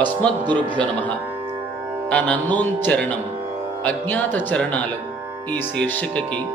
అస్మద్గురుభ్యో నమ. అనన్నోన్ చరణం అజ్ఞాత చరణాలు ఈ శీర్షికకి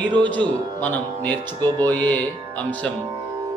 ఈరోజు మనం నేర్చుకోబోయే అంశం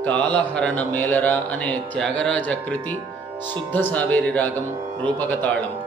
కాలహరణ మేలరా అనే త్యాగరాజ కృతి శుద్ధ సావేరి రాగం రూపకతాళం.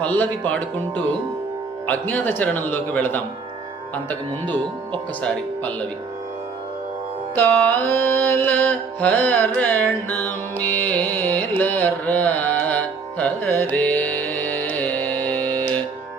పల్లవి పాడుకుంటూ అజ్ఞాత చరణంలోకి వెళదాం. అంతకుముందు ఒక్కసారి పల్లవి. కాలహరణ మే हरे।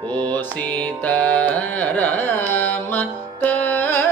ओ सीता राम तरण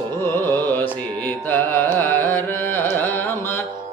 ओ सीता रम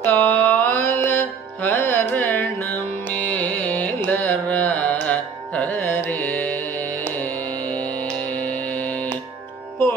कल हर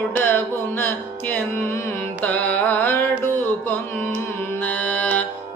ഉടകുന എന്താടുകൊന്ന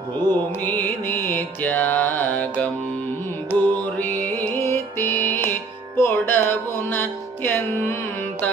ഭൂമി നീത്യാഗം പുരീതി പൊടവുന എന്താടുകൊന്ന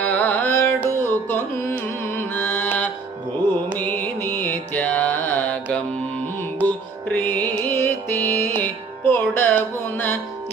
ഭൂമി നീത്യാഗം പുരീതി പൊടവുന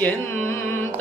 എന്ത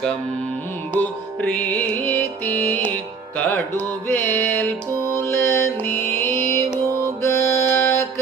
త్యాగంబు రీతి కడువేల్పుల నీవుగాక.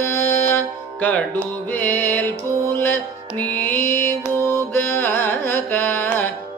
కడువేల్పుల నీవుగాక.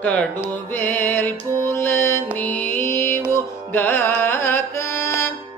కడువేల్పుల నీవుగాక.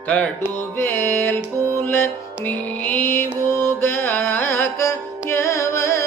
కడువేల్పుల నీవుగాక. ఎవరు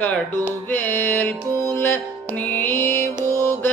കടുവേൽപുല നീവുക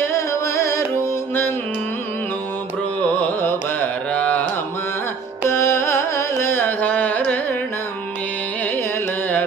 യവരു നന്നു ബ്രോവരാമ കാലഹരണം മേലറേ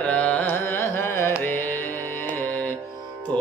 ഓ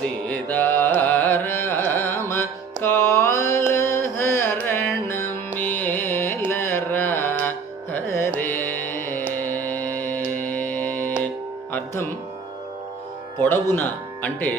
സീതാരാമ കാ అర్థం పొడవున అంటే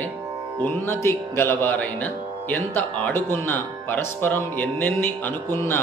ఉన్నతి గలవారైన ఎంత ఆడుకున్నా పరస్పరం ఎన్నెన్ని అనుకున్నా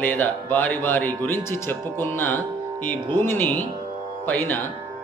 లేదా వారి వారి గురించి చెప్పుకున్నా ఈ భూమిని పైన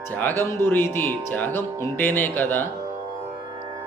త్యాగంబు రీతి త్యాగం ఉంటేనే కదా.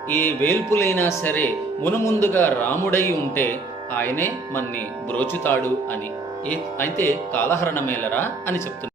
ఏ వేల్పులైనా సరే మునుముందుగా రాముడై ఉంటే ఆయనే మన్ని బ్రోచుతాడు అని. ఏ అయితే కాలహరణమేలరా అని చెప్తున్నారు